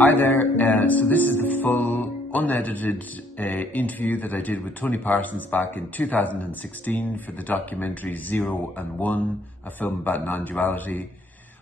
Hi there. Uh, so this is the full unedited uh, interview that I did with Tony Parsons back in 2016 for the documentary Zero and One, a film about non-duality.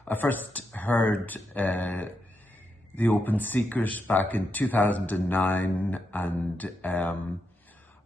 I first heard uh, The Open Secret back in 2009 and um,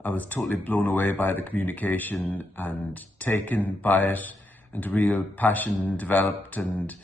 I was totally blown away by the communication and taken by it and a real passion developed and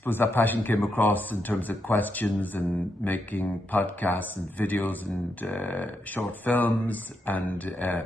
suppose that passion came across in terms of questions and making podcasts and videos and uh, short films and uh,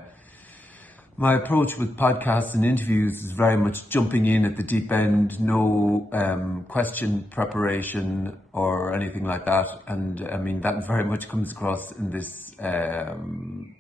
my approach with podcasts and interviews is very much jumping in at the deep end, no um, question preparation or anything like that. And I mean, that very much comes across in this um,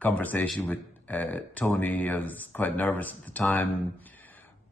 conversation with uh, Tony. I was quite nervous at the time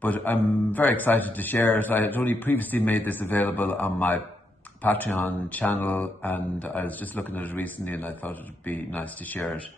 but I'm very excited to share it. I had only previously made this available on my Patreon channel and I was just looking at it recently and I thought it would be nice to share it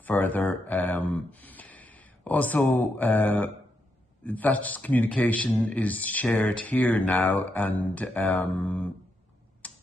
further. Um, also, uh, that communication is shared here now and um,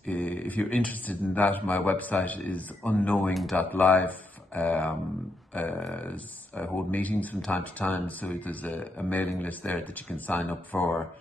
if you're interested in that, my website is unknowing.life. Um, uh, I hold meetings from time to time, so there's a, a, mailing list there that you can sign up for.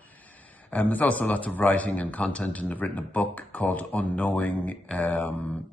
Um, there's also lots of writing and content, and I've written a book called Unknowing. Um,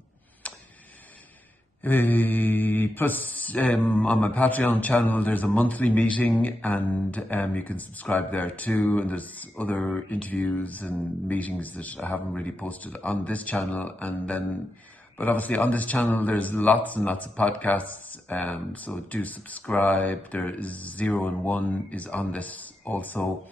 uh, plus, um, on my Patreon channel, there's a monthly meeting, and um, you can subscribe there too. And there's other interviews and meetings that I haven't really posted on this channel, and then but obviously on this channel, there's lots and lots of podcasts. Um, so do subscribe. There is zero and one is on this also.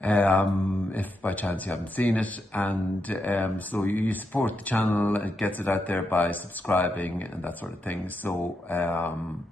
Um, if by chance you haven't seen it. And um, so you support the channel, it gets it out there by subscribing and that sort of thing. So um,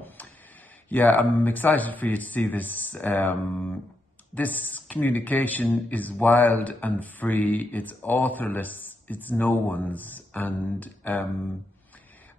yeah, I'm excited for you to see this. Um, this communication is wild and free. It's authorless. It's no one's. And um,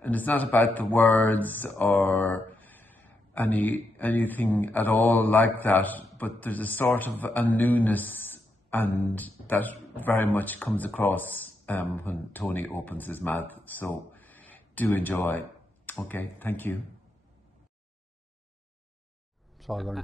and it's not about the words or any anything at all like that but there's a sort of a newness and that very much comes across um, when Tony opens his mouth. So do enjoy. Okay thank you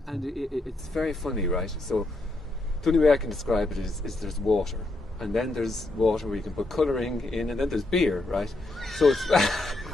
and it, it's very funny right so the only way I can describe it is, is there's water and then there's water where you can put colouring in, and then there's beer, right? So it's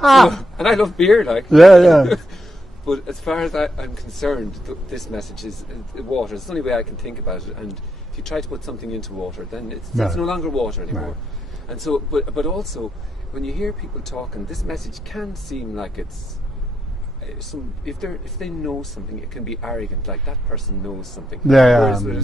ah. and I love beer, like yeah, yeah. but as far as I, am concerned, th- this message is uh, water. It's the only way I can think about it. And if you try to put something into water, then it's, no. it's no longer water anymore. No. And so, but but also, when you hear people talking, this message can seem like it's some if they if they know something, it can be arrogant, like that person knows something. Yeah, yeah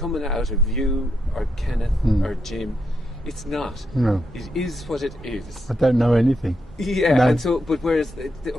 coming out of you or Kenneth mm. or Jim. It's not. No. It is what it is. I don't know anything. Yeah, no. and so, but whereas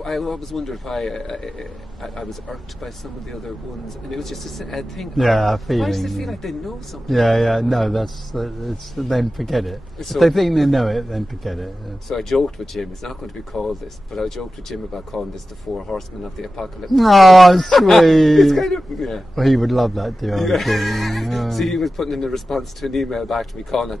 I always wondered why I, I, I, was irked by some of the other ones, and it was just a, a thing. Yeah, a feeling. Why does it feel like they know something? Yeah, yeah, no, that's it's then forget it. So, if they think they know it, then forget it. Yeah. So I joked with Jim. It's not going to be called this, but I joked with Jim about calling this the Four Horsemen of the Apocalypse. Oh, sweet. it's kind of yeah. Well, he would love that, too. Yeah. See, he was putting in a response to an email back to me calling it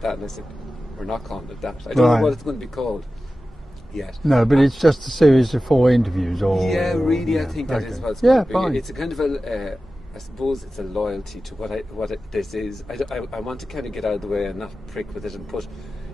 that, and I said, "We're not calling it that. I don't right. know what it's going to be called." yet. No, but it's just a series of four interviews, or yeah, really, yeah. I think that okay. is what it's yeah, fine. It's a kind of a, uh, I suppose it's a loyalty to what I what it, this is. I, I, I, want to kind of get out of the way and not prick with it and put,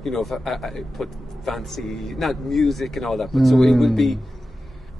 you know, if I, I put fancy not music and all that, but mm. so it will be mm.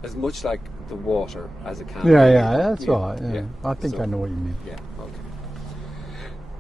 as much like the water as it can. Yeah, yeah, that's yeah, right. Yeah. yeah. I think so, I know what you mean. Yeah.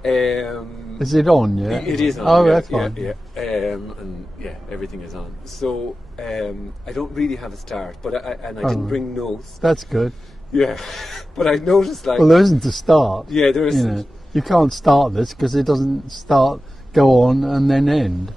Okay. Um, is it on? Yeah, it is on. Oh, yeah, that's fine. Yeah, yeah. Um, and yeah, everything is on. So um, I don't really have a start, but I, and I oh, didn't bring notes. That's good. Yeah, but I noticed like well, there isn't a start. Yeah, there isn't. You, know, you can't start this because it doesn't start, go on, and then end.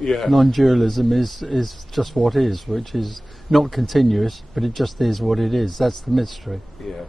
Yeah. Non-dualism is is just what is, which is not continuous, but it just is what it is. That's the mystery. Yeah.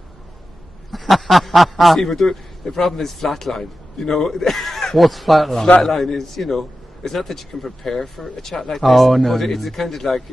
see, but the, the problem is flatline. You know. What's flatline? Flatline is, you know, it's not that you can prepare for a chat like this. Oh no. But no. it's kind of like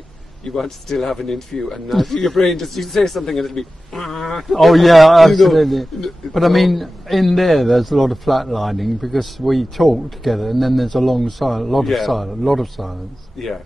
you want to still have an interview, and now your brain just you say something and it'll be. oh yeah, absolutely. But I mean, in there, there's a lot of flatlining because we talk together, and then there's a long silence, a lot yeah. of silence, a lot of silence. Yeah.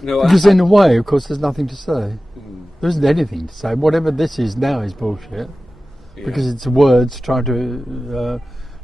No, because I, in a way, of course, there's nothing to say. Mm. There isn't anything to say. Whatever this is now is bullshit. Yeah. Because it's words trying to uh,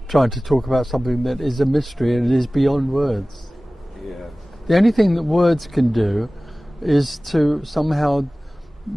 trying to talk about something that is a mystery and it is beyond words. Yeah. The only thing that words can do is to somehow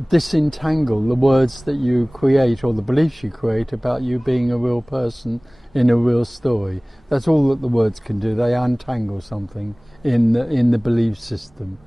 disentangle the words that you create or the beliefs you create about you being a real person in a real story. That's all that the words can do. They untangle something in the, in the belief system.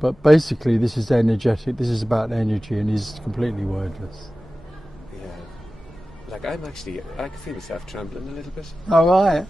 But basically, this is energetic. This is about energy, and is completely wordless. Like I'm actually, I can feel myself trembling a little bit. All right.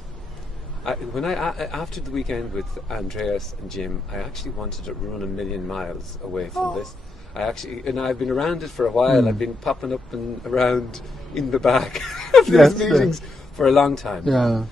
I, when I after the weekend with Andreas and Jim, I actually wanted to run a million miles away from oh. this. I actually, and I've been around it for a while. Mm. I've been popping up and around in the back of these yes, meetings yes. for a long time. Yeah.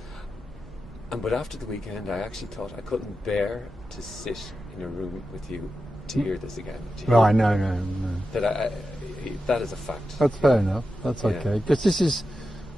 And but after the weekend, I actually thought I couldn't bear to sit in a room with you to hear this again. Right, no, no, no. That I, I, that is a fact. That's fair enough. That's yeah. okay because this is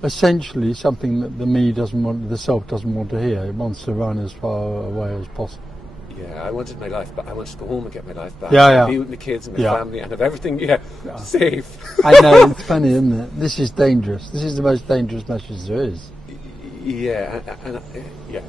essentially something that the me doesn't want, the self doesn't want to hear. It wants to run as far away as possible. Yeah, I wanted my life back. I wanted to go home and get my life back. Yeah, yeah. Be with my kids and my yeah. family and have everything, yeah, yeah. safe. I know, it's funny, isn't it? This is dangerous. This is the most dangerous message there is. Yeah, and, and, yeah.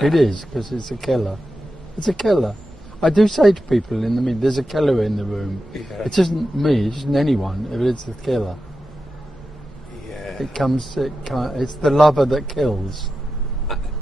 It is, because it's a killer. It's a killer. I do say to people in the meeting, there's a killer in the room. Yeah. It isn't me, it isn't anyone, it's the killer. Yeah. It comes, it it's the lover that kills.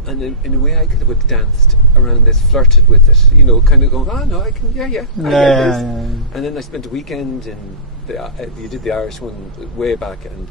and in, in, a way, I could have danced around this, flirted with it, you know, kind of going, oh no, I can, yeah, yeah, I yeah, yeah, yeah, And then I spent a weekend in, the, uh, you did the Irish one way back, and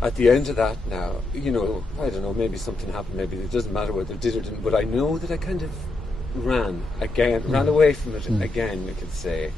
at the end of that now, you know, I don't know, maybe something happened, maybe it doesn't matter whether it did or didn't, but I know that I kind of ran again, mm. ran away from it mm. again, I could say.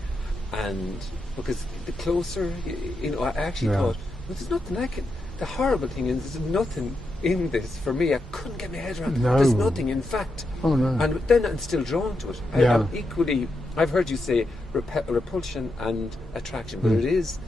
And because the closer, you, know, I actually yeah. thought, well, there's nothing I can. The horrible thing is, there's nothing in this for me. I couldn't get my head around. No. There's nothing, in fact. Oh no. And then I'm still drawn to it. I, am equally. I've heard you say rep- repulsion and attraction, but mm. it is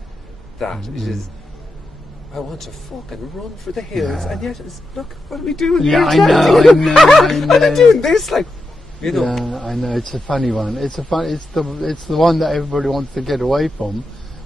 that. It is I want to fucking run for the hills, yeah. and yet it's look what are we doing? Yeah, I know, I know, I know. and doing this like you know. Yeah, I know. It's a funny one. It's a fun. It's the it's the one that everybody wants to get away from,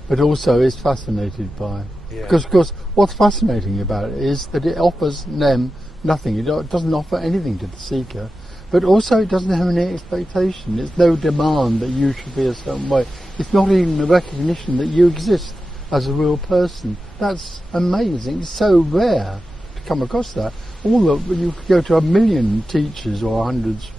but also is fascinated by. Yeah. Because, of course, what's fascinating about it is that it offers them nothing. It doesn't offer anything to the seeker, but also it doesn't have any expectation. It's no demand that you should be a certain way. It's not even a recognition that you exist as a real person. That's amazing. It's so rare to come across that all the, you could go to a million teachers or hundreds of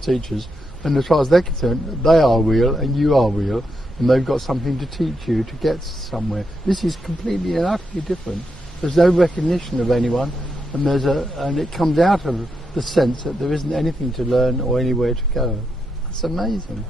teachers, and as far as they're concerned, they are real and you are real, and they've got something to teach you to get somewhere. This is completely and utterly different. There's no recognition of anyone, and there's a, and it comes out of the sense that there isn't anything to learn or anywhere to go. It's amazing.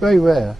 Very rare.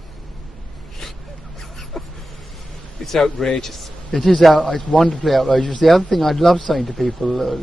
It's outrageous. It is out. It's wonderfully outrageous. The other thing I'd love saying to people. Uh,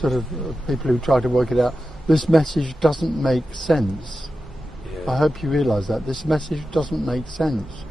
sort of people who try to work it out, this message doesn't make sense. Yeah. I hope you realise that this message doesn't make sense,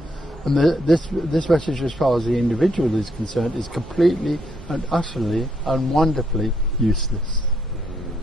and the, this this message, as far as the individual is concerned, is completely and utterly and wonderfully useless. Mm.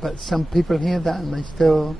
But some people hear that and they still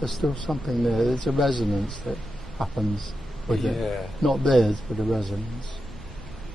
there's still something there. There's a resonance that happens with yeah. it, not theirs, but a resonance.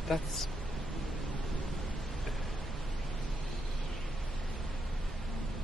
That's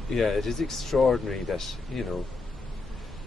yeah, it is extraordinary that you know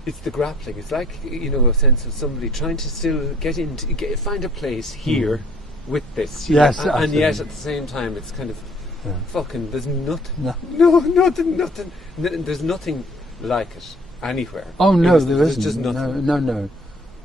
it's the grappling. It's like you know a sense of somebody trying to still get into get, find a place here mm. with this. Yes, know, and, and, yet at the same time it's kind of yeah. fucking. There's nothing. No, no nothing. Nothing. N- there's nothing like it anywhere. Oh no, was, there isn't. Just nothing. No, no, no.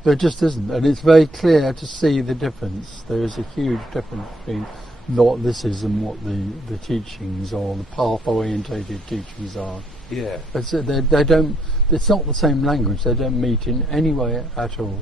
There just isn't, and it's very clear to see the difference. There is a huge difference between what this is and what the, the teachings or the path orientated teachings are. Yeah. It's, uh, they, they don't, it's not the same language, they don't meet in any way at all.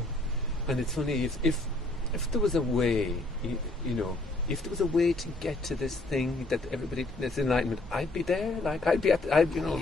And it's funny, if, if, if there was a way, you, you know, if there was a way to get to this thing that everybody this enlightenment, I'd be there. Like I'd be at, I'd you know,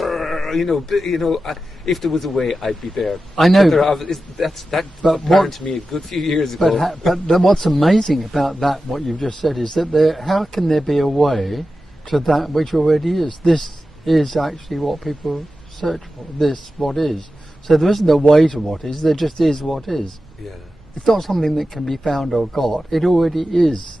you know, you know, I, if there was a way, I'd be there. I know. There is, that's that but apparent what, to me a good few years ago. But, ha, but what's amazing about that, what you've just said, is that there. How can there be a way to that which already is? This is actually what people search for. This what is. So there isn't a way to what is. There just is what is. Yeah. It's not something that can be found or got. It already is.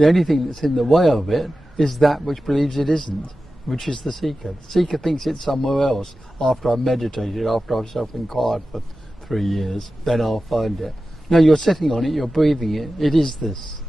The only thing that's in the way of it is that which believes it isn't, which is the seeker. The seeker thinks it's somewhere else. After I've meditated, after I've self-inquired for three years, then I'll find it. No, you're sitting on it, you're breathing it. It is this.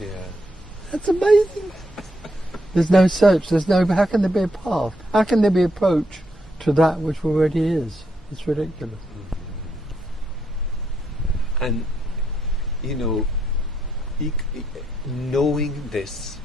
Yeah. That's amazing. There's no search. There's no. How can there be a path? How can there be approach to that which already is? It's ridiculous. Mm-hmm. And you know, knowing this,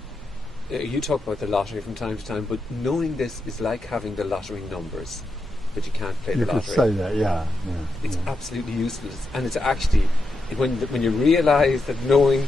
uh, you talk about the lottery from time to time, but knowing this is like having the lottery numbers, but you can't play you the lottery. You could say that, yeah. yeah it's yeah. absolutely useless, and it's actually when when you realise that knowing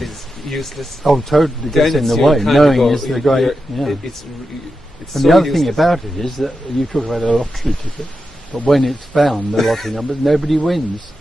is useless. Oh, totally gets in the way. Knowing go, is the great. Yeah. It, it's it's and so the other useless. thing about it is that you talk about a lottery ticket, but when it's found, the lottery numbers, nobody wins.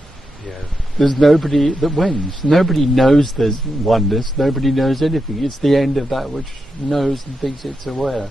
Yeah. There's nobody that wins. Nobody knows there's oneness. Nobody knows anything. It's the end of that which knows and thinks it's aware.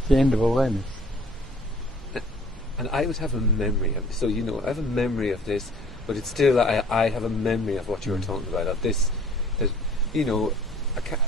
It's the end of awareness. And I would have a memory of so you know I have a memory of this, but it's still I, I have a memory of what you were mm. talking about of this that you know I can't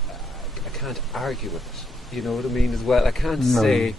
I can't argue with it. You know what I mean as well. I can't no. say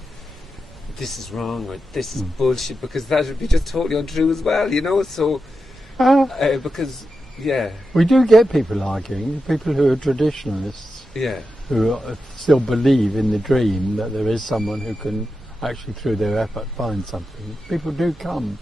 this is wrong or this is mm. bullshit because that would be just totally untrue as well. You know so uh, uh, because, yeah. We do get people arguing, people who are traditionalists. Yeah. Who still believe in the dream that there is someone who can actually, through their effort, find something. People do come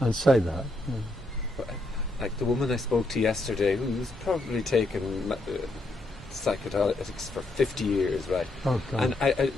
and say that. Yeah. But, like the woman I spoke to yesterday, who's probably taken uh, psychedelics for 50 years, right? Oh, God. And I, I,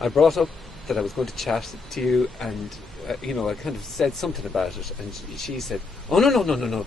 I brought up that I was going to chat to you and you know, I kind of said something about it, and she, she, said, "Oh no, no, no, no, no!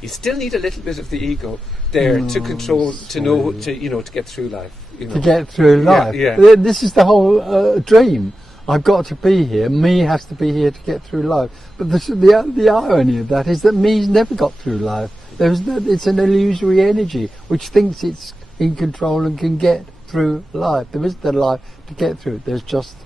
You still need a little bit of the ego there to control, to know, to you know, to get through life. You know. To get through life. Yeah, yeah. This is the whole uh, dream. I've got to be here. Me has to be here to get through life. But the, the, the irony of that is that me's never got through life. There's no, it's an illusory energy which thinks it's in control and can get through life. There isn't a life to get through. There's just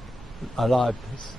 aliveness.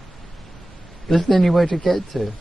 There isn't any way to get to.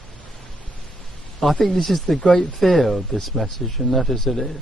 I think this is the great fear of this message, and that is that it,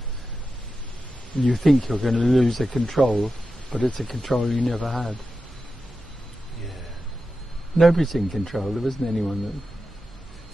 you think you're going to lose the control, but it's a control you never had. Yeah. Nobody's in control. There isn't anyone that.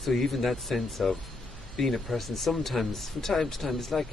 So even that sense of being a person, sometimes, from time to time, is like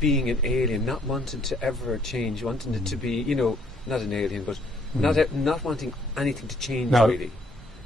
being an alien, not wanting to ever change, wanting mm. it to mm. be, you know, not an alien, but mm. not not wanting anything to change no. really.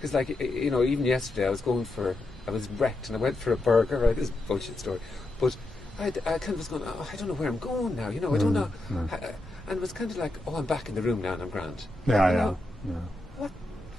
Because, like, you know, even yesterday I was going for, I was wrecked and I went for a burger, right? This is a bullshit story. But I, I kind of was going, oh, I don't know where I'm going now, you know, I don't mm, know. Mm. I, and it was kind of like, oh, I'm back in the room now and I'm grand. Yeah, yeah, know, yeah. What,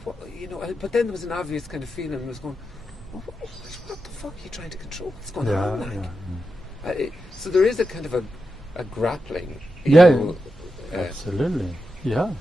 what, you know, but then there was an obvious kind of feeling I was going, what, what, the fuck are you trying to control? What's going yeah, on, like? Yeah, yeah. Uh, it, so there is a kind of a, a grappling. yeah, know, uh, absolutely. Yeah,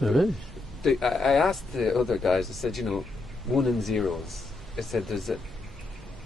there is the, I asked the other guys. I said, you know, one and zeros. I said, there's a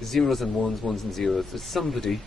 zeros and ones, ones and zeros. There's somebody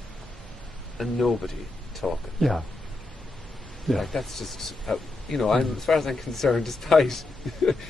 and nobody talking. Yeah. Yeah. Like that's just, how, you know, I'm as far as I'm concerned, despite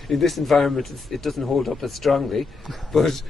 in this environment, it doesn't hold up as strongly, but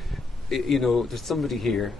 you know, there's somebody here.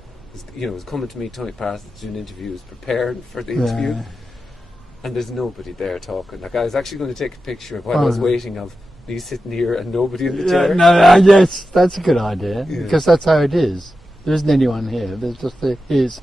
You know, who's coming to me, Tony Parsons, doing interviews, preparing for the interview, yeah. and there's nobody there talking. Like I was actually going to take a picture of while oh. I was waiting of he's sitting here and nobody in the yeah, chair. No, no, yes, that's a good idea yeah. because that's how it is. There isn't anyone here. There's just the, here's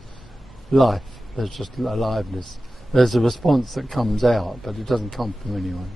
life. There's just aliveness. There's a response that comes out, but it doesn't come from anyone.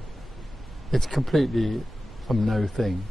It's completely from no thing.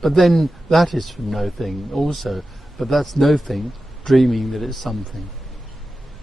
But then that is from no thing also. But that's no thing dreaming that it's something.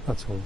That's all.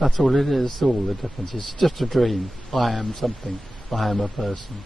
That's all it is. All the difference. It's just a dream. I am something. I am a person.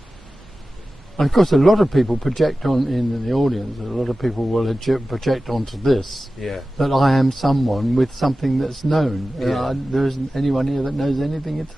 And of course, a lot of people project on in the audience. A lot of people will project onto this. Yeah. That I am someone with something that's known. Yeah. Uh, there isn't anyone here that knows anything at all.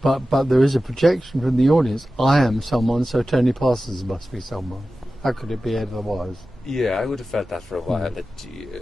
But but there is a projection from the audience. I am someone, so Tony Parsons must be someone. How could it be otherwise? Yeah, I would have felt that for a while. Mm. That uh,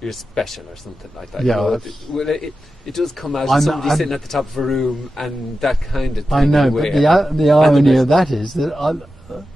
you're special or something like that. Yeah, you know, that's- it, well, it, it does come out I'm- of somebody I'm- sitting at the top of a room and that kind of thing. I know, but the uh, the irony of that is that I,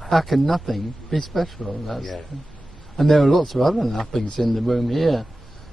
how can nothing be special? That's, Yeah. And there are lots of other nothings in the room here.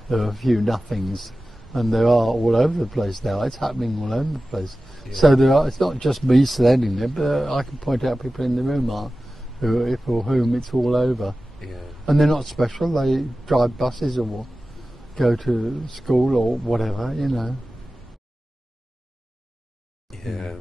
There are a few nothings, and there are all over the place now. It's happening all over the place. Yeah. So there are, it's not just me standing there, but uh, I can point out people in the room are, who, for whom it's all over. yeah. And they're not special. They drive buses or go to school or whatever, you know. Yeah.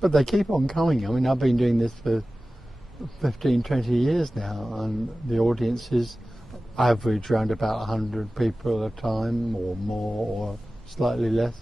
But they keep on coming. I mean, I've been doing this for 15, 20 years now, and the audiences average around about 100 people at a time, or more, or slightly less.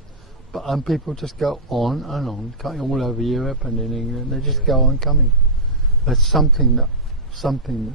But and people just go on and on, coming all over Europe and in England. They just Yeah. go on coming. There's something that something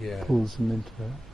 Yeah. that pulls them into it.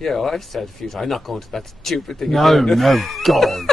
Yeah, well, I've said a few times, I'm not going to that stupid thing No, again. no, God.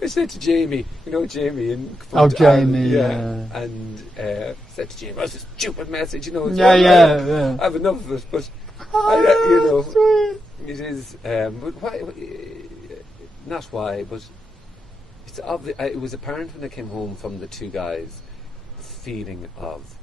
I said to Jamie, you know Jamie, in Oh, Jamie, yeah, yeah. and uh, said to Jamie, "That's a stupid message," you know. Yeah, yeah, yeah. I have enough of it, but I, uh, you know, Sweet. it is. Um, but why? uh, Not why, but it's obvi- uh, It was apparent when I came home from the two guys, the feeling of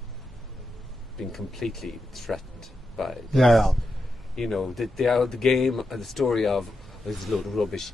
being completely threatened by this Yeah. You know, the, the, uh, the game and the story of this is a load of rubbish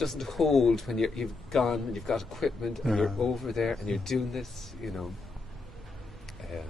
doesn't hold when you're, you've gone and you've got equipment and you're over there and you're doing this, you know. Uh,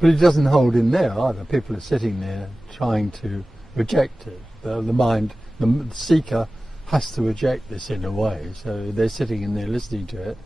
But it doesn't hold in there either. People are sitting there trying to reject it. The, the mind, the, seeker has to reject this in a way. So they're sitting in there listening to it,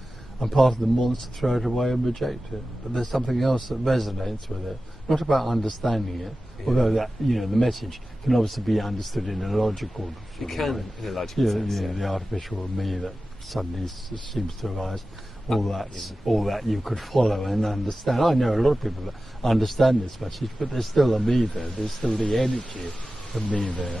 and part of them wants to throw it away and reject it. But there's something else that resonates with it. Not about understanding it, Yeah. although that you know the message can obviously be understood in a logical. you sort can, way. in a logical Yeah, sense. yeah, Yeah. the artificial me that suddenly s- seems to arise. All Ah, that's yeah. all that you could follow and understand. I know a lot of people that understand this message, but there's still a me there. There's still the energy of me there.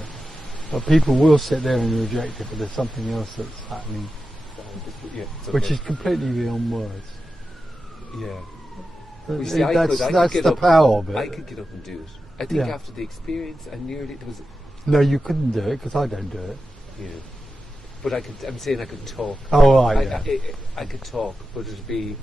But people will sit there and reject it, but there's something else that's happening, Yeah, it's which is completely beyond words. Yeah. You see, I that's could- I that's get the up- power of it. I could get up and do it. I think Yeah. after the experience, I nearly there was, No, you couldn't do it because I don't do it. you know, but I could. I'm saying I could talk. Oh, I, yeah. I, I, I could talk, but it'd be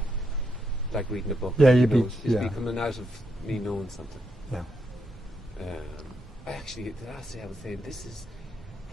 like reading a book. Yeah, you you'd be- know, it'd yeah. be coming out of me knowing something. Yeah. Um, I actually, the last day I was saying, this is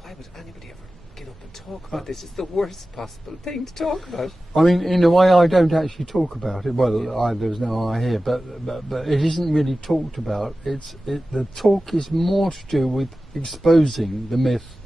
why would anybody ever get up and talk about this? It's the worst possible thing to talk about. I mean, in a way, I don't actually talk about it. Well, Yeah. I, there's no I here, but, but but it isn't really talked about. It's it, the talk is more to do with exposing the myth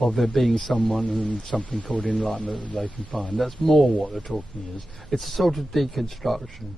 of there being someone and something called enlightenment that they can find. That's more what the talking is. It's a sort of deconstruction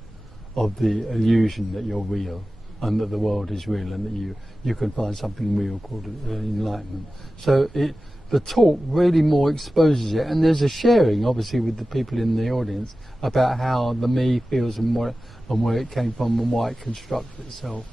of the illusion that you're real and that the world is real and that you you can find something real called uh, enlightenment. So it the talk really more exposes it, and there's a sharing, obviously, with the people in the audience about how the me feels and what and where it came from and why it constructs itself.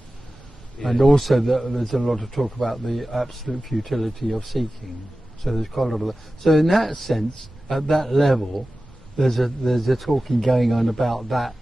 And also, that there's a lot of talk about the absolute futility of seeking. So there's quite a lot of that. So in that sense, at that level, there's a there's a talking going on about that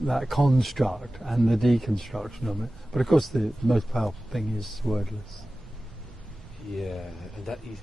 that construct and the deconstruction of it. But of course, the most powerful thing is wordless. Yeah, and that is.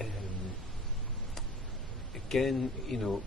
Um, again, you know,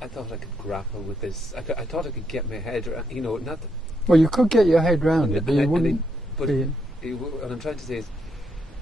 I thought I could grapple with this. I, I thought I could get my head around, you know, not. The, Well, you could get your head round it, but you wouldn't. it- but be, it, what I'm trying to say is,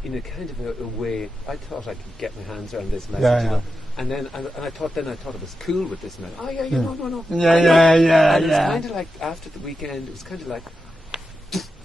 in a kind of a, a way, I thought I could get my hands around this message. Yeah, you know, and then, and, and I thought, then I thought it was cool with this message. Oh yeah, yeah, Yeah. no, no, no. Yeah, I know. yeah, yeah, And it yeah. was kind of like after the weekend, it was kind of like.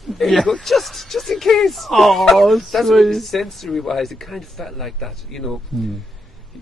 There Yeah. you go, just just in case. oh, That's what it, sweet. sensory wise, it kind of felt like that, you know. Hmm.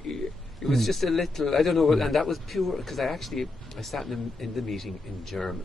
It it was Mm. just a little, I don't know, and that was pure because I actually I sat in, in the meeting in German,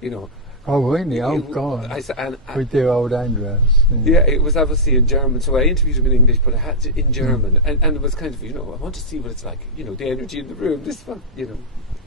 you know, Oh, really? Oh, it, God. I, and, and, With dear old Andreas. Yeah. yeah. it was obviously in German. So I interviewed him in English, but I had to in German. Mm. And, and it was kind of, you know, I want to see what it's like, you know, the energy in the room, this one, you know.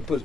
But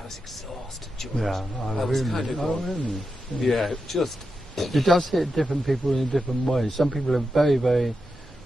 I was exhausted, George. Yeah, oh, I was really? kind of oh, going, oh, really? yeah. yeah, just. It does hit different people in different ways. Some people are very, very.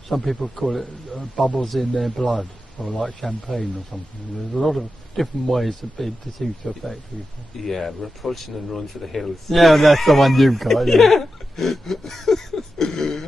Some people call it uh, bubbles in their blood, or like champagne or something. There's a lot of different ways that it seems to affect people. Yeah, repulsion and run for the hills. Yeah, that's the one you've got. Yeah.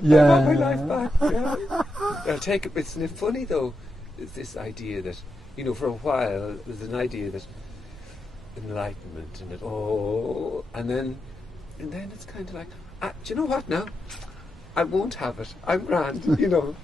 yeah. I want my life back. Yeah. I'll take it. It's funny though, is this idea that you know for a while there's an idea that enlightenment and it oh, and then and then it's kind of like, ah, do you know what now? I won't have it. I'm grand. you know,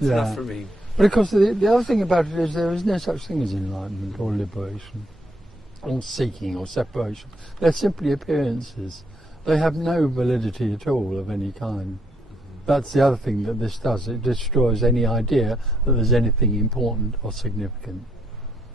it's yeah. not for me. But of course, the, the other thing about it is there is no such thing as enlightenment or liberation, or seeking or separation. They're simply appearances. They have no validity at all of any kind. That's the other thing that this does. It destroys any idea that there's anything important or significant,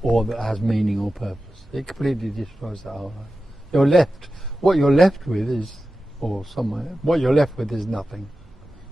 or that has meaning or purpose. It completely destroys that whole. You're left. What you're left with is, or somewhere. What you're left with is nothing.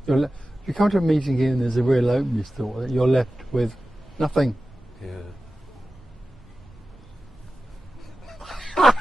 You're le- if you come to a meeting here and there's a real openness thought, that you're left with nothing. Yeah.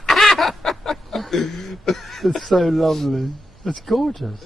it's so lovely. It's gorgeous.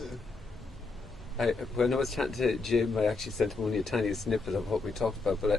I, when I was chatting to Jim, I actually sent him only a tiny snippet of what we talked about, but I,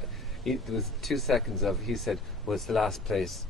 there was two seconds of he said was the last place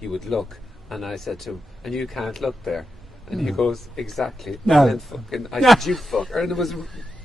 he would look, and I said to him, "And you can't look there," and he mm. goes, "Exactly." No. And then fucking, I said, "You fucker," and it was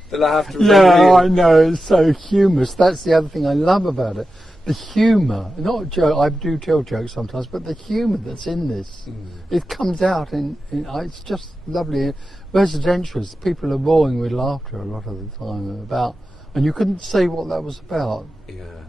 the laughter. Yeah, I know. It's so humorous. That's the other thing I love about it. The humour, not joke. I do tell jokes sometimes, but the humour that's in this, mm. it comes out in, in. It's just lovely. Residentials, people are roaring with laughter a lot of the time about, and you couldn't say what that was about. Yeah.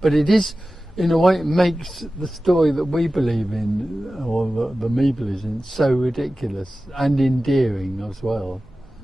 But it is, in a way, it makes the story that we believe in, or the, the me believes in, so ridiculous and endearing as well.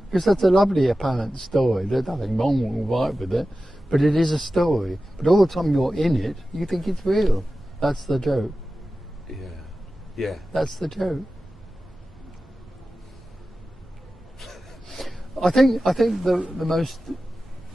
Because that's a lovely apparent story. There's nothing wrong or right with it, but it is a story. But all the time you're in it, you think it's real. That's the joke. Yeah. Yeah. That's the joke. I think I think the the most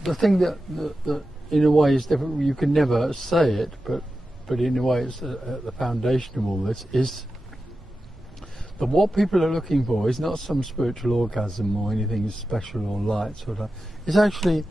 the thing that, that, that in a way is different. You can never say it, but but in a way it's at the foundation of all this is that what people are looking for is not some spiritual orgasm or anything special or light sort of. It's actually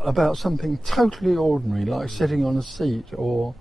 about something totally ordinary, like sitting on a seat or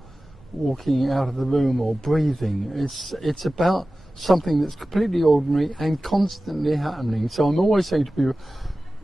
walking out of the room or breathing. It's it's about something that's completely ordinary and constantly happening. So I'm always saying to people,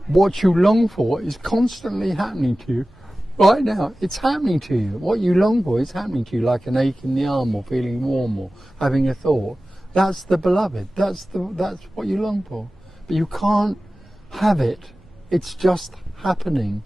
what you long for is constantly happening to you. Right now, it's happening to you. What you long for is happening to you, like an ache in the arm or feeling warm or having a thought. That's the beloved. That's the that's what you long for. But you can't have it. It's just happening.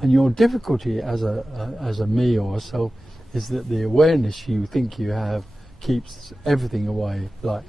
And your difficulty as a, a as a me or a self is that the awareness you think you have keeps everything away. Like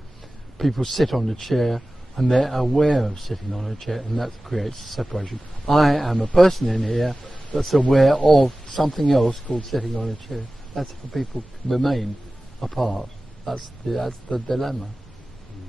people sit on a chair and they're aware of sitting on a chair and that creates separation. I am a person in here that's aware of something else called sitting on a chair. That's how people remain apart. That's the, that's the dilemma. Mm.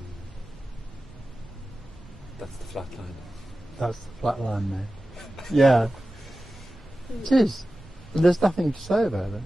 That's the flat line. That's the flat line, man. yeah. It is. There's nothing to say about it.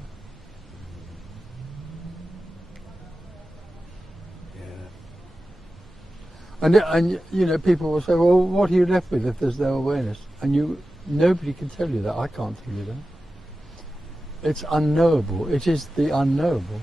And, and you know, people will say, well, what are you left with if there's no awareness? And you, nobody can tell you that. I can't tell you that. It's unknowable. It is the unknowable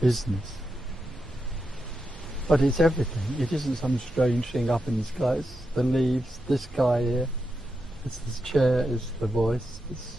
business. But it's everything. It isn't some strange thing up in the sky. It's the leaves, this guy here. It's this chair, it's the voice, it's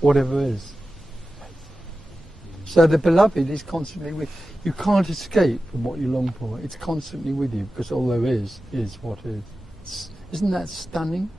whatever it is. So the beloved is constantly with you. can't escape from what you long for. It's constantly with you because all there is is what is. Isn't that stunning?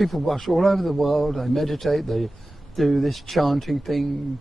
People rush all over the world. They meditate. They do this chanting thing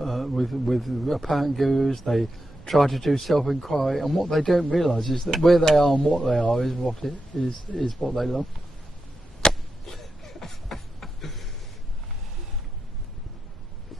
uh, with with apparent gurus. They try to do self-inquiry, and what they don't realise is that where they are and what they are is what it is is what they love.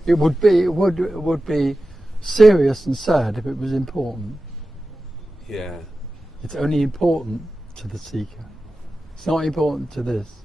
it would be it would it would be serious and sad if it was important. Yeah. It's only important to the seeker. It's not important to this.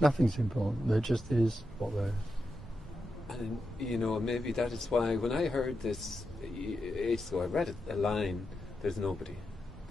Nothing's important. There just is what there is. And you know, maybe that is why when I heard this ages ago, I read it, a line. There's nobody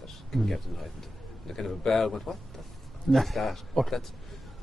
that can Mm. get enlightened. And a kind of a bell went. What the f- is that? What? That's,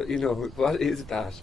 you know, what is that?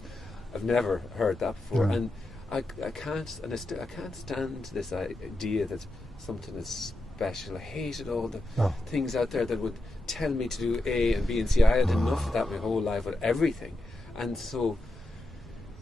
I've never heard that before, Right. and I, I can't, and I, st- I can't stand this idea that something is special. I hated all the Oh. things out there that would tell me to do A and B and C. I had enough of that my whole life with everything, and so.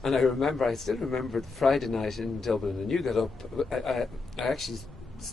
And I remember, I still remember Friday night in Dublin, and you got up. I, I, I actually,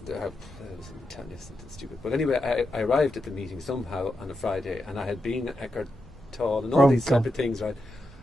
I was telling you something stupid, but anyway, I, I arrived at the meeting somehow on a Friday, and I had been at Eckhart Tolle and all Oh, these God. type of things, right?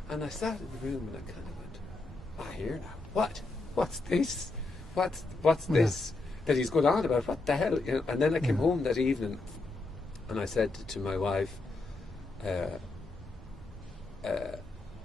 And I sat in the room and I kind of went, I hear now, what? What's this? What's what's Yeah. this that he's going on about? What the hell?" You know, and then I came Yeah. home that evening, and I said to my wife, uh, uh,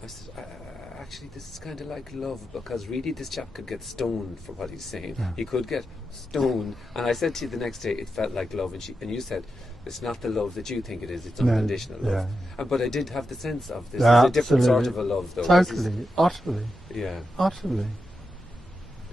I said, uh, actually, this is kind of like love because really this chap could get stoned for what he's saying. Yeah. He could get stoned. And I said to you the next day, it felt like love. And, she, and you said, it's not the love that you think it is, it's No, unconditional love. yeah. Uh, but I did have the sense of this. Yeah, is a different sort of a love, though. Totally, utterly, yeah, utterly.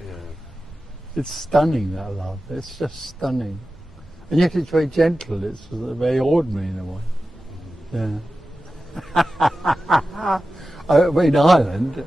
yeah. It's stunning, that love. It's just stunning. And yet it's very gentle. It's very ordinary in a way. Yeah. In Ireland,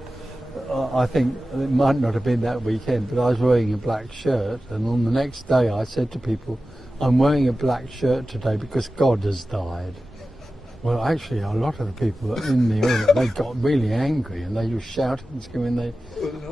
I think it might not have been that weekend, but I was wearing a black shirt, and on the next day I said to people, I'm wearing a black shirt today because God has died. Well, actually, a lot of the people in the audience, they got really angry and they were shouting and screaming. They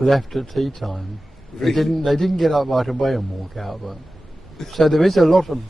left at tea time. They didn't. They didn't get up right away and walk out. But so there is a lot of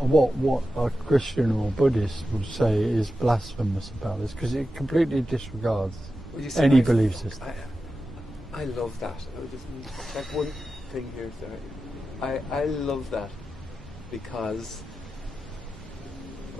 what what a Christian or Buddhist would say is blasphemous about this because it completely disregards see, any I- belief system. I, I love that. I just check one thing here, sorry. I, I love that because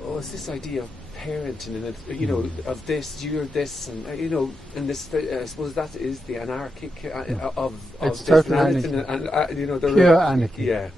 oh, it's this idea of parenting and it, you know Mm. of this, you're this, and uh, you know, and this. Uh, I suppose that is the anarchic uh, Yeah. of, of It's this total and, and uh, you know the Pure anarchy. Yeah,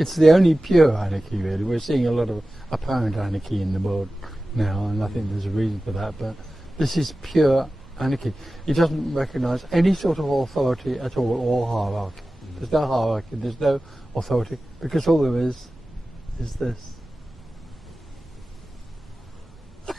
It's the only pure anarchy, really. We're seeing a lot of apparent anarchy in the world now, and I think there's a reason for that. But this is pure anarchy. It doesn't recognise any sort of authority at all or hierarchy. There's no hierarchy. There's no authority because all there is is this.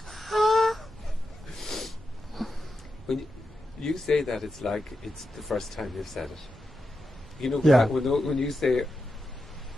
when you, you say that, it's like it's the first time you've said it. You know, Yeah. when, when you say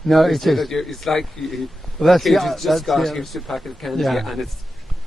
No, you it say that is. it's like you, Well, that's kids the, just that's got the- here's a packet of candy, Yeah. and it's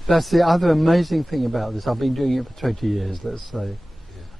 That's the other amazing thing about this. I've been doing it for 20 years, let's say.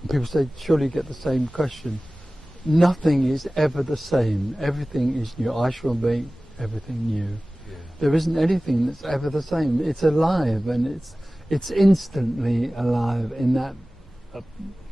And people say, surely you get the same question. Nothing is ever the same. Everything is new. I shall make everything new. yeah. There isn't anything that's ever the same. It's alive and it's it's instantly alive in that uh,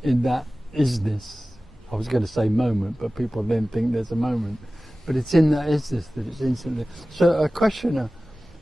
in that isness. I was going to say moment, but people then think there's a moment. But it's in that isness that it's instantly. So a questioner,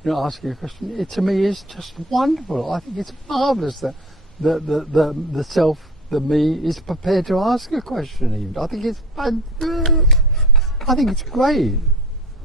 you know, asking a question, it to me is just wonderful. I think it's marvelous that the the the, the self, the me, is prepared to ask a question. Even I think it's. I think it's great,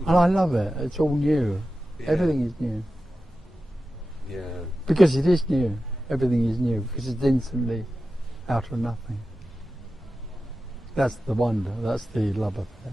and I love it. It's all new. Yeah. Everything is new Yeah. because it is new. Everything is new because it's instantly out of nothing. That's the wonder. That's the love affair.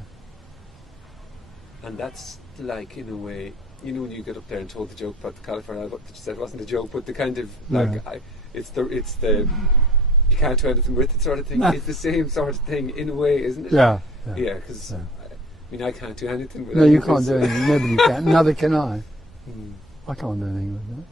And that's like, in a way, you know, when you get up there and told the joke about the cauliflower that you said wasn't a joke, but the kind of like, Yeah. I, it's the it's the you can't do anything with it sort of thing. Nah. It's the same sort of thing in a way, isn't it? Yeah. Yeah, because Yeah. I mean, I can't do anything with it. No, you can't do anything. Nobody can. Neither can I. Mm, I can't do anything with it.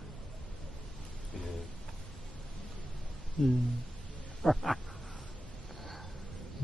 yeah. Mm.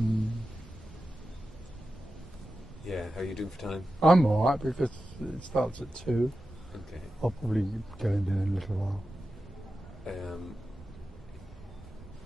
Mm. Yeah, how are you doing for time? I'm all right because it starts at two. Okay. I'll probably go in there in a little while. Um,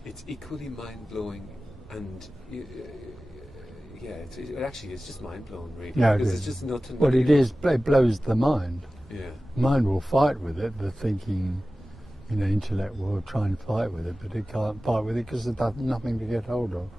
it's equally mind blowing, and you, uh, yeah, it's, it actually is just mind blowing, really. Yeah, it because is. it's just nothing. But it is, it blows the mind. Yeah. Mind will fight with it. The thinking, you know, intellect will try and fight with it, but it can't fight with it because it has nothing to get hold of.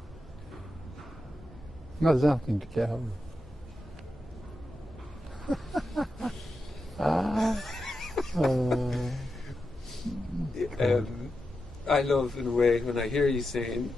No, there's nothing to get hold of. Uh, um, I love, in a way, when I hear you saying,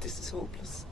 "This is hopeless."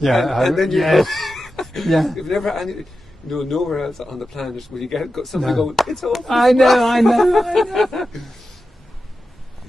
Yeah, and, I, and then you yes. go, yeah. You've never any, no, nowhere else on the planet will you get somebody No. going, "It's hopeless." I know, I know, I know.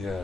Yeah.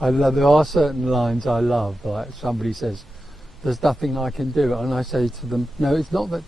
I love, there are certain lines I love, like somebody says, there's nothing I can do. And I say to them, no, it's not that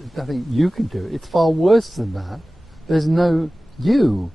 there's nothing you can do. It's far worse than that. There's no you.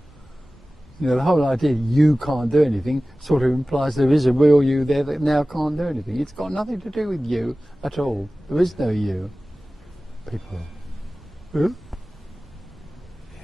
You know, the whole idea you can't do anything sort of implies there is a real you there that now can't do anything. It's got nothing to do with you at all. There is no you. People. Who? Yeah.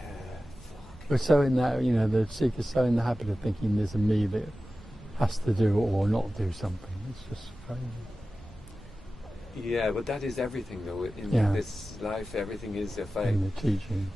We're so in that, you know, the seeker's so in the habit of thinking there's a me that has to do or not do something. It's just crazy. Yeah, but that is everything, though. In Yeah. this life, everything is if I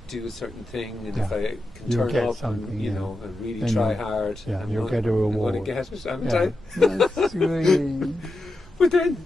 do a certain thing and Yeah. if I can turn up and you yeah. know and really Then try hard, yeah, I'm you'll get a I'm going to reward. get it, haven't. I? But then,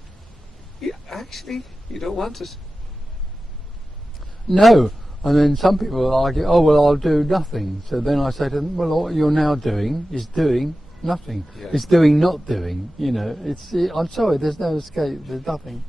yeah, actually, you don't want it. No. And then some people argue, oh, well, I'll do nothing. So then I say to them, well, what you're now doing is doing nothing. It's doing not doing. You know, it's, I'm sorry, there's no escape. There's nothing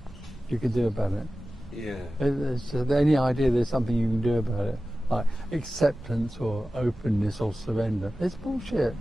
you can do about it. Yeah. Any idea there's something you can do about it, like acceptance or openness or surrender. It's bullshit.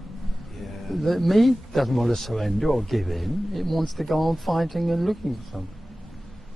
Yeah. The, me doesn't want to surrender or give in. It wants to go on fighting and looking for something.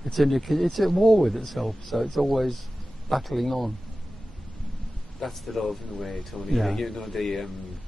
It's in a, it's at war with itself, so it's always battling on. That's the love in a way, Tony. Yeah. You know, the um,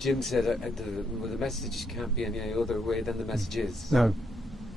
Jim said uh, the, well, the message can't be any other way than the message is. No,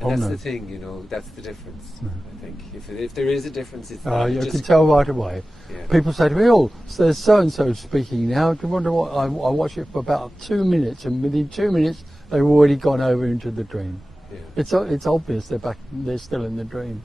And oh, that's no. the thing, you know, that's the difference. No. I think if if there is a difference, it's uh, you can tell right away. yeah. People say to me, "Oh, so there's so and so speaking now." Do you wonder what? I, I watch it for about two minutes, and within two minutes, they've already gone over into the dream. yeah. It's it's obvious they're back. They're still in the dream.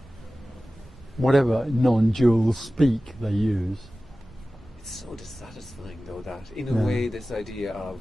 Whatever non-dual speak they use. It's so dissatisfying, though, that in a Yeah. way, this idea of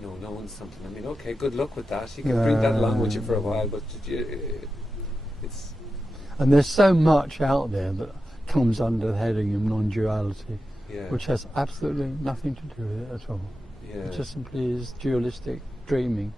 you know knowing something. I mean, okay, good luck with that. You can bring that along with you for a while, but it's And there's so much out there that comes under the heading of non-duality, yeah, which has absolutely nothing to do with it at all. yeah, It just simply is dualistic dreaming.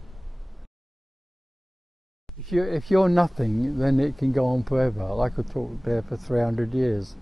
If you're, if you're nothing, then it can go on forever. I could talk there for 300 years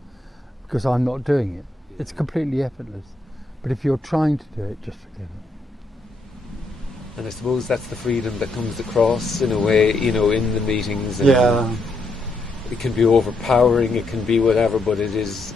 because I'm not doing it. It's completely effortless. But if you're trying to do it, just forget it. And I suppose that's the freedom that comes across in a way, you know, in the meetings. And It can be overpowering, it can be whatever, but it is.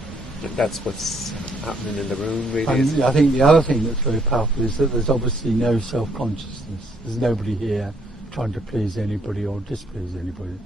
That's what's happening in the room, really. And? I think the other thing that's very powerful is that there's obviously no self-consciousness. There's nobody here trying to please anybody or displease anybody.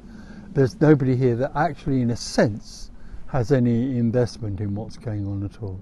There's nobody here that actually, in a sense, has any investment in what's going on at all.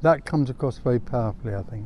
That comes across very powerfully, I think.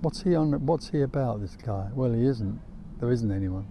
What's he on? What's he about? This guy? Well, he isn't. There isn't anyone.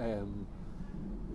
Um,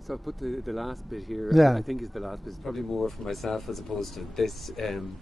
so I put the, the last bit here. Yeah. I think is the last bit. It's probably more for myself as opposed to this. Um,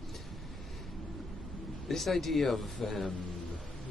this idea of, um,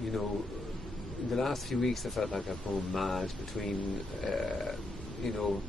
you know, in the last few weeks, I felt like I've gone mad between, uh, you know,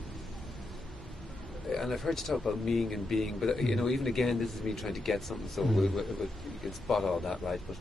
and I've heard you talk about meaning and being, but you know, even again, this is me trying to get something, so Mm. we, we, we, you can spot all that, right? But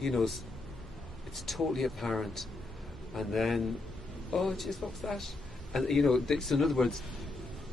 you know, s- it's totally apparent, and then, oh, jeez, what was that? And you know, th- so in other words,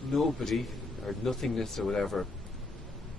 nobody or nothingness or whatever.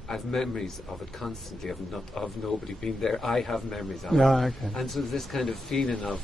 I've memories of it constantly of not of nobody being there. I have memories of it. Yeah, okay. And so this kind of feeling of,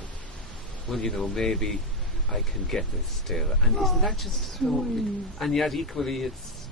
well, you know, maybe I can get this still. And isn't that just so? Hmm. And yet equally, it's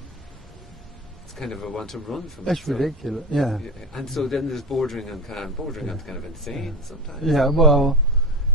it's kind of a want to run from That's it. so- ridiculous. Yeah. Yeah, And so then there's bordering on kind of bordering on kind of insane sometimes. Yeah, well,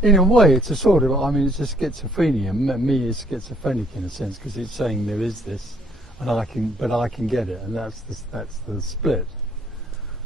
in a way, it's a sort of, I mean, it's a schizophrenia. Me is schizophrenic in a sense because it's saying there is this, and I can, but I can get it, and that's the, that's the split.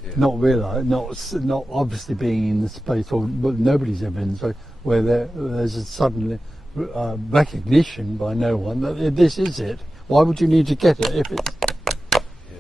Yeah. Not realize, not not obviously being in the space, or well, nobody's ever in so where there, there's a sudden uh, recognition by no one that this is it. Why would you need to get it if it's Yeah.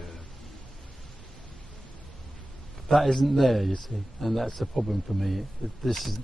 that isn't there? You see, and that's the problem for me. This is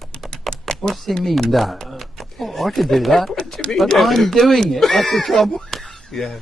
what does he mean that? Oh, I could do that. what do you mean? But yeah. I'm doing it. That's the trouble. yeah.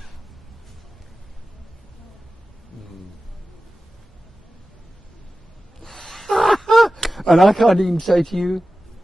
And I can't even say to you,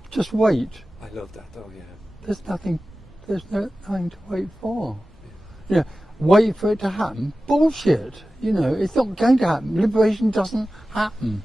just wait. I love that though. Yeah. There's nothing. There's no, nothing to wait for. You know, wait for it to happen. Bullshit. You know, it's not going to happen. Liberation doesn't happen.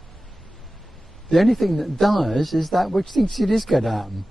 The only thing that does is that which thinks it is going to happen.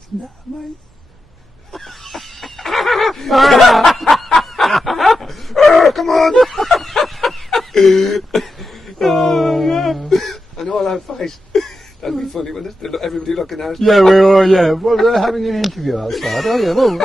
Isn't that amazing? Come on. oh, yeah. And all that fight. That'd be funny, wouldn't it? Everybody looking out. Yeah, we were. Yeah, well, they're having an interview outside. Oh yeah, well,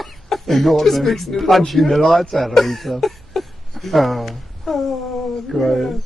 they're Just mixing it up, punching yeah. the lights out of each other. Oh, Oh, great.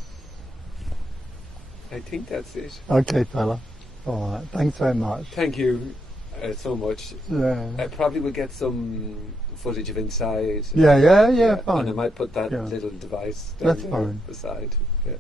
I think that's it. Okay, fella. All right. Thanks very much. Thank you uh, so much. Yeah. I probably will get some footage of inside. Yeah, yeah, yeah. And I might put that Yeah. little device down That's there fine. beside. Yeah.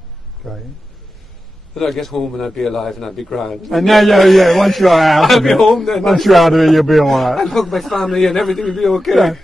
Great. Then I'll get home and I'd be alive and I'd be grand. And yeah, yeah, yeah. Once you're out I'll be it, home then. once you're out of it, you'll be all I'll right hug my family and everything will be okay.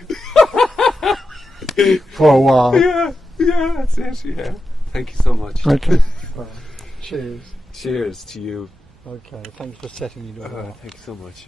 for a while. Yeah, yeah, that's it. Yeah. Thank you so much. Okay. Cheers. Cheers to you. Okay. Thanks for setting it all Uh, up. thank you so much.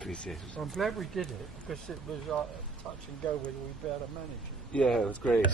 Appreciate it. I'm glad we did it because it was uh, touch and go whether we'd be able to manage it. Yeah, it was great.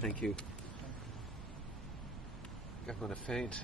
Thank you. I'm gonna faint.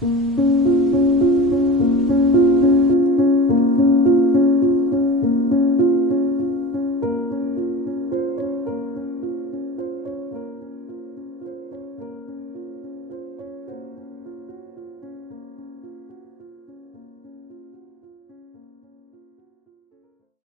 Thank